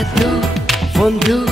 ಅದು ಒಂದು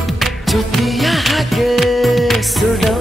ಚುಕ್ಕಿಯ ಹಾಗೆ. ಸುಡೋ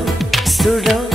ಸುಡೋ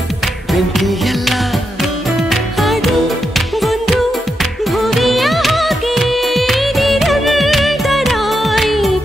ಬೆಂಕಿಯಲ್ಲ. ಅದು ಒಂದು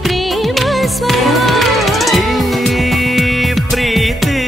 ಪ್ರೇಮ ಪ್ರೀತಿ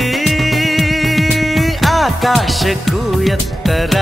ಆಕಾಶಕ್ಕೂ ಎತ್ತರ.